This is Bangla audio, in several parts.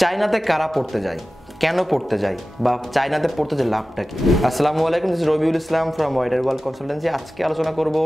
চায়নাতে কারা পড়তে যায়? কেন পড়তে যায়? বা চায়নাতে পড়তে যে লাভটা কি? আসসালামু আলাইকুম Rabiul Islam from wider world consultancy আজকে আলোচনা করব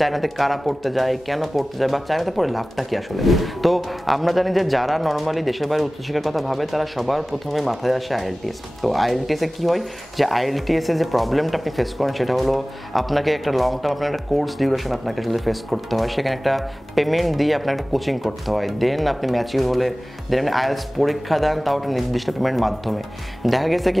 চায়নাতে কারা পড়তে যায়, কেন পড়তে যায়, বা চায়নাতে পড়ে লাভটা কি আসলে? তো আমরা জানি যে যারা নর্মালি দেশের বাইরে উচ্চশিক্ষার কথা ভাবে, তারা সবার প্রথমে মাথায় আসে আইএলটিএস তো আইএলটিএসে কি হয়? যে আইএলটিএসে যে প্রবলেমটা আপনি ফেস করেন, সেটা হলো আপনাকে একটা লং টার্ম আপনার একটা কোর্স ডিউরেশন আপনাকে আসলে ফেস করতে হয়। সেখানে একটা পেমেন্ট দিয়ে আপনাকে একটা কোচিং করতে হয়। দেন আপনি ম্যাচিউর হলে দেন আপনি আইএলস পরীক্ষা দেন, তাও একটা নির্দিষ্ট পেমেন্ট মাধ্যমে। দেখা গেছে কি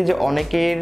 যে অনেকের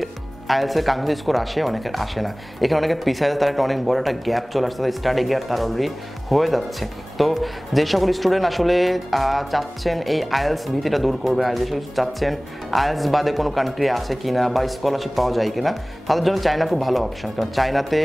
আইএলসের কাঙ্ক্ষিত স্কোর আসে, অনেকের আসে না। এখানে অনেকের পিছিয়ে তার একটা অনেক বড় একটা গ্যাপ চলে আসছে স্টাডি গ্যাপ তার অলরেডি হয়ে যাচ্ছে। তো যে সকল স্টুডেন্ট আসলে চাচ্ছেন এই আইএলস ভীতিটা দূর করবে আর যে সকল চাচ্ছেন আইএলস বাদে কোনো কান্ট্রি আছে কিনা বা স্কলারশিপ পাওয়া যায় কিনা, তাদের জন্য চায়না খুব ভালো অপশন কারণ চায়নাতে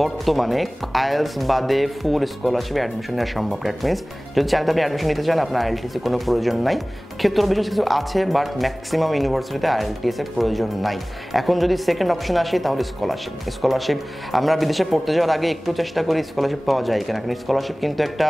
বর্তমানে আইএলস বাদে ফুল স্কলারশিপে অ্যাডমিশন নেওয়া সম্ভব। দ্যাট মিনস যদি চায়নাতে আপনি অ্যাডমিশন নিতে চান, আপনার আইএলটিসি কোনো প্রয়োজন নাই। ক্ষেত্র বিশেষ কিছু আছে বাট ম্যাক্সিমাম ইউনিভার্সিটিতে আইএলটিএস এর প্রয়োজন নাই। এখন যদি সেকেন্ড অপশন আসে, তাহলে স্কলারশিপ স্কলারশিপ আমরা বিদেশে পড়তে যাওয়ার আগে একটু চেষ্টা করি স্কলারশিপ পাওয়া যায় কিনা। কারণ স্কলারশিপ কিন্তু একটা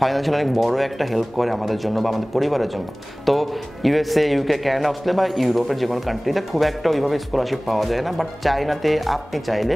ফাইন্যান্সিয়াল অনেক বড় একটা হেল্প করে আমাদের জন্য বা আমাদের পরিবারের জন্য। তো ইউএসএ ইউকে ক্যানাডা অস্ট্রেলিয়া বা ইউরোপের যে কোনো কান্ট্রিতে খুব একটা ওইভাবে স্কলারশিপ পাওয়া যায় না বাট চায়নাতে আপনি চাইলে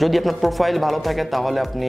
যদি আপনার প্রোফাইল ভালো থাকে তাহলে আপনি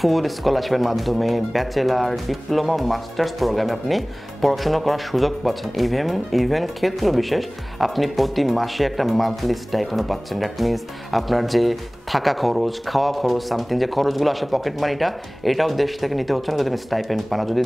ফুল স্কলারশিপের মাধ্যমে ব্যাচেলার, ডিপ্লোমা, মাস্টার্স প্রোগ্রামে আপনি পড়াশোনা করার সুযোগ পাচ্ছেন। ইভেন ইভেন ক্ষেত্র বিশেষ, আপনি প্রতি মাসে একটা মান্থলি স্টাইপেন্ডও পাচ্ছেন। দ্যাট মিনস আপনার যে থাকা খরচ, খাওয়া খরচ সামথিং যে খরচগুলো আসে পকেট মানিটা এটাও দেশ থেকে নিতে হচ্ছে না যদি আপনি স্টাইপেন্ড পান। যদি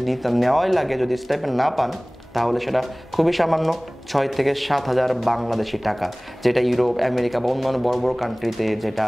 নেওয়াই লাগে, যদি স্টাইপেন্ড না পান তাহলে সেটা খুবই সামান্য ছয় থেকে সাত হাজার বাংলাদেশি টাকা, যেটা ইউরোপ, আমেরিকা বা অন্যান্য বড় বড় কান্ট্রিতে যেটা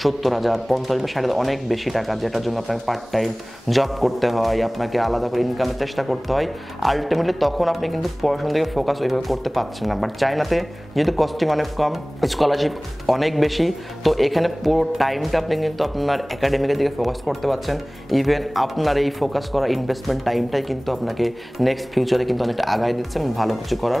সত্তর হাজার, পঞ্চাশ বা ষাট অনেক বেশি টাকা যেটার জন্য আপনাকে পার্ট টাইম জব করতে হয়, আপনাকে আলাদা করে ইনকামের চেষ্টা করতে হয়। আলটিমেটলি তখন আপনি কিন্তু পড়াশোনা থেকে ফোকাস ওইভাবে করতে পারছেন না। বাট চায়নাতে যেহেতু কস্টিং অনেক কম স্কলারশিপ অনেক বেশি, তো এখানে পুরো টাইমটা আপনি কিন্তু আপনার একাডেমিকের দিকে ফোকাস করতে পারছেন। ইভেন আপনার এই ফোকাস করা ইনভেস্টমেন্ট টাইমটাই কিন্তু আপনাকে নেক্সট ফিউচারে কিন্তু অনেকটা আগায় দিচ্ছে এবং ভালো কিছু করার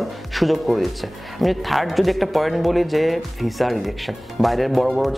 সুযোগ করে দিচ্ছে। আমি থার্ড যদি একটা পয়েন্ট বলি যে ভিসা রিজেকশন বাইরের বড় বড়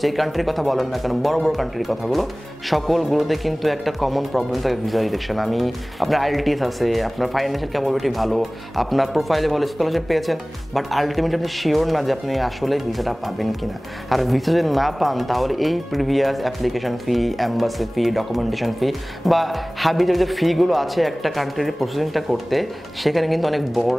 যে- কান্ট্রির কথা বলেন না কেন, বড় বড় কান্ট্রির কথাগুলো, সকলগুলোতে কিন্তু একটা কমন প্রবলেম থাকে ভিসা রিজেকশন আমি, আপনার আইএলটিএস আছে, আপনার ফাইন্যান্সিয়াল ক্যাপাবিলিটি ভালো, আপনার প্রোফাইলে ভালো স্কলারশিপ পেয়েছেন বাট আলটিমেটলি আপনি শিওর না যে আপনি আসলে ভিসাটা পাবেন কিনা। আর ভিসা যদি না পান, তাহলে এই previous application fee embassy fee documentation fee বা হাবিজের যে ফিগুলো আছে একটা কান্ট্রির প্রসেসিংটা করতে, সেখানে কিন্তু অনেক বড়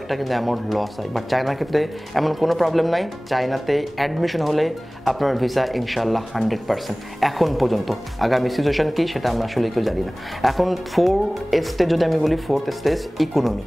একটা কিন্তু অ্যামাউন্ট লস হয়। বাট চায়নার ক্ষেত্রে এমন কোনো প্রবলেম নাই। চায়নাতে অ্যাডমিশন হলে আপনার ভিসা ইনশাল্লাহ হান্ড্রেড পার্সেন্ট এখন পর্যন্ত। আগামী সিচুয়েশন কি সেটা আমরা আসলে কেউ জানি না। এখন ফোর্থ স্টেজ যদি আমি বলি ফোর্থ স্টেজ ইকোনমি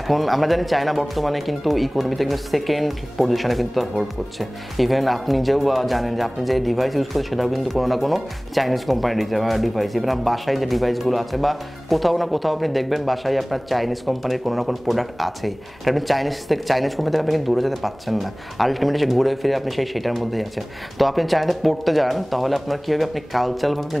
এখন আমরা জানি চায়না বর্তমানে কিন্তু ইকোনমিতে কিন্তু সেকেন্ড পজিশনে কিন্তু তার হোল্ড করছে। ইভেন আপনি যেও জানেন যে আপনি যে ডিভাইস ইউজ করছেন, সেটাও কিন্তু কোনো না কোনো চাইনিজ কোম্পানির ডিভাইস ইভেন বাসায় যে ডিভাইসগুলো আছে বা কোথাও না কোথাও আপনি দেখবেন, বাসায় আপনার চাইনিজ কোম্পানির কোনো না কোনো প্রোডাক্ট আছেই। এটা আপনি চাইনিজ থেকে চাইনিজ কোম্পানি থেকে আপনি দূরে যেতে পারছেন না। আলটিমেটলি সে ঘুরে ফিরে আপনি সেই সেটার মধ্যেই আছেন তো আপনি চায়নাতে পড়তে যান, তাহলে আপনার কী হবে? আপনি কালচারালভাবে আপনি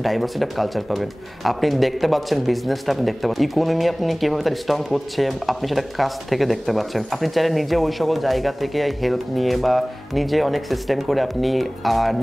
ডাইভার্সিটি অফ কালচার পাবেন। আপনি দেখতে পাচ্ছেন বিজনেসটা আপনি দেখতে পাচ্ছেন। ইকোনমি আপনি কীভাবে তার স্ট্রং করছে, আপনি সেটা কাজ থেকে দেখতে পাচ্ছেন। আপনি চাইলে নিজে ওই সকল জায়গা থেকে হেল্প নিয়ে বা নিজে অনেক সিস্টেম করে আপনি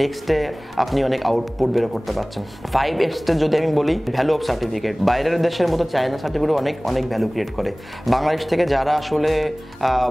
নেক্সটে আপনি অনেক আউটপুট বেরো করতে পারছেন। ফাইভ এক্সটে যদি আমি বলি ভ্যালু অফ সার্টিফিকেট বাইরের দেশের মতো চায়না সার্টিফিকেট অনেক অনেক ভ্যালু ক্রিয়েট করে। বাংলাদেশ থেকে যারা আসলে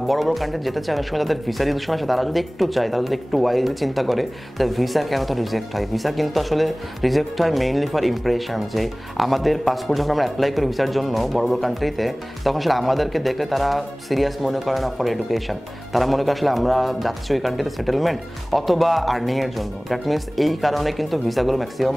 বড় বড় কান্ট্রি যেতে চায়, অনেক সময় তাদের ভিসা রিজেকশন আসে। তারা যদি একটু চায়, তারা যদি একটু ওয়াইজলি চিন্তা করে যে ভিসা কেন তো রিজেক্ট হয়? ভিসা কিন্তু আসলে রিজেক্ট হয় মেইনলি ফর ইমপ্রেশন যে আমাদের পাসপোর্ট যখন আমরা অ্যাপ্লাই করি ভিসার জন্য বড় বড় কান্ট্রিতে তখন আসলে আমাদেরকে দেখলে তারা সিরিয়াস মনে করে না ফর এডুকেশন তারা মনে করে আসলে আমরা যাচ্ছি ওই কান্ট্রিতে সেটেলমেন্ট অথবা আর্নিংয়ের জন্য। দ্যাট মিনস এই কারণে কিন্তু ভিসাগুলো ম্যাক্সিমাম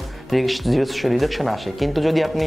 রিজেকশন আসে। কিন্তু যদি আপনি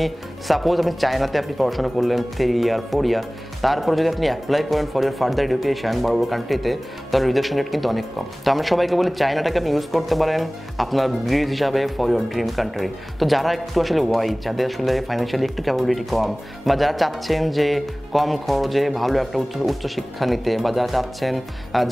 সাপোজ আপনি চায়নাতে আপনি পড়াশোনা করলেন থ্রি ইয়ার ফোর ইয়ার। তারপর যদি আপনি অ্যাপ্লাই করেন ফর ইয়ার ফার্দার এডুকেশন বড় বড় কান্ট্রিতে তাহলে রিজেকশন রেট কিন্তু অনেক কম। তো আমরা সবাইকে বলি, চায়নাটাকে আপনি ইউজ করতে পারেন আপনার ব্রিজ হিসাবে ফর ইয়োর ড্রিম কান্ট্রি তো যারা একটু আসলে ওয়াই যাদের আসলে ফাইন্যান্সিয়ালি একটু ক্যাপাবিলিটি কম, বা যারা চাচ্ছেন যে কম খরচে ভালো একটা উচ্চ উচ্চশিক্ষা নিতে, বা যারা চাচ্ছেন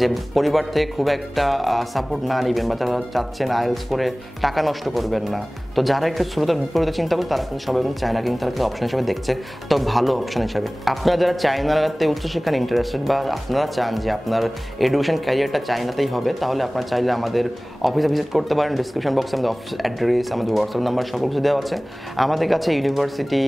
যে পরিবার থেকে খুব একটা সাপোর্ট না নেবেন, বা যারা চাচ্ছেন আইএলস করে টাকা নষ্ট করবেন না তো যারা একটু শ্রোতার বিপরীতে চিন্তা করে তারা কিন্তু সবাই চায়না কিন্তু তারা কিন্তু অপশন হিসেবে দেখছে। তো ভালো অপশন হিসেবে। আপনারা যারা চায়না চায়নাতে উচ্চশিক্ষার ইন্টারেস্টেড বা আপনারা চান যে আপনার এডুকেশন ক্যারিয়ারটা চায়নাতেই হবে, তাহলে আপনারা চাইলে আমাদের অফিসে ভিজিট করতে পারেন। ডিসক্রিপশন বক্সে আমাদের অফিস অ্যাড্রেস আমাদের হোয়াটসঅ্যাপ নাম্বার সকল কিছু দেওয়া আছে। আমাদের কাছে university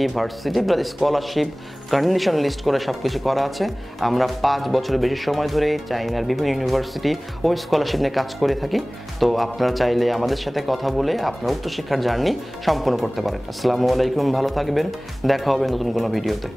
varsity plus scholarship condition list করে সব কিছু করা আছে। আমরা পাঁচ বছরের বেশি সময় ধরে চাইনার বিভিন্ন ইউনিভার্সিটি ও স্কলারশিপ নিয়ে কাজ করে থাকি। তো আপনারা চাইলে আমাদের সাথে কথা বলে আপনার উচ্চশিক্ষার জার্নি সম্পূর্ণ করতে পারেন। আসসালামু আলাইকুম ভালো থাকবেন। দেখা হবে নতুন কোনো ভিডিওতে।